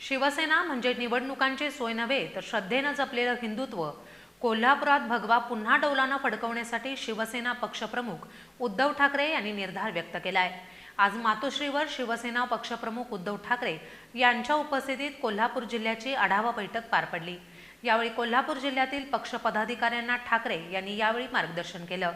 शिवसेना म्हणजे निवडणुकांची सोय नव्हे तर श्रद्धेनं जपलेलं हिंदुत्व. कोल्हापुरात भगवा पुन्हा डौलानं फडकवण्यासाठी शिवसेना पक्षप्रमुख उद्धव ठाकरे यांनी निर्धार व्यक्त केलाय. आज मातोश्रीवर शिवसेना पक्षप्रमुख उद्धव ठाकरे यांच्या उपस्थितीत कोल्हापूर जिल्ह्याची आढावा बैठक पार पडली. यावेळी कोल्हापूर जिल्ह्यातील पक्ष पदाधिकाऱ्यांना ठाकरे यांनी यावेळी मार्गदर्शन केलं.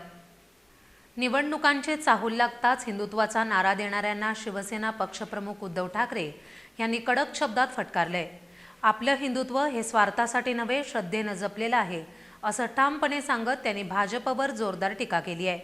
निवडणुकांचे चाहूल लागताच हिंदुत्वाचा नारा देणाऱ्यांना शिवसेना पक्षप्रमुख उद्धव ठाकरे यांनी कडक शब्दात फटकारलंय. आपलं हिंदुत्व हे स्वार्थासाठी नव्हे श्रद्धेनं जपलेलं आहे असं ठामपणे सांगत त्यांनी भाजपवर जोरदार टीका केली आहे.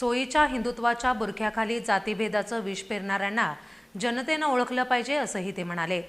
सोयीच्या हिंदुत्वाच्या बुरख्याखाली जातीभेदाचं विष पेरणाऱ्यांना जनतेनं ओळखलं पाहिजे असंही ते म्हणाले.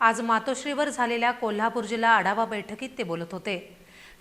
आज मातोश्रीवर झालेल्या कोल्हापूर जिल्हा आढावा बैठकीत ते बोलत होते.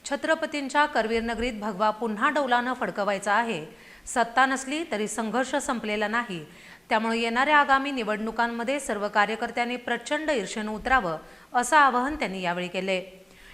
छत्रपतींच्या करवीर नगरीत भगवा पुन्हा डौलानं फडकवायचा आहे सत्ता नसली तरी संघर्ष संपलेला नाही. त्यामुळे येणाऱ्या आगामी निवडणुकांमध्ये सर्व कार्यकर्त्यांनी प्रचंड ईर्षेनं उतरावं असं आवाहन त्यांनी यावेळी केले.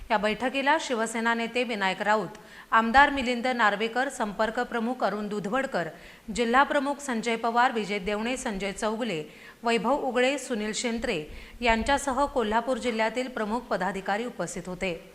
या बैठकीला शिवसेना नेते विनायक राऊत आमदार मिलिंद नार्वेकर संपर्क प्रमुख अरुण दुधवडकर जिल्हा प्रमुख संजय पवार विजय देवणे संजय चौगुले वैभव उगळे सुनील शेंत्रे यांच्यासह कोल्हापूर जिल्ह्यातील प्रमुख पदाधिकारी उपस्थित होते.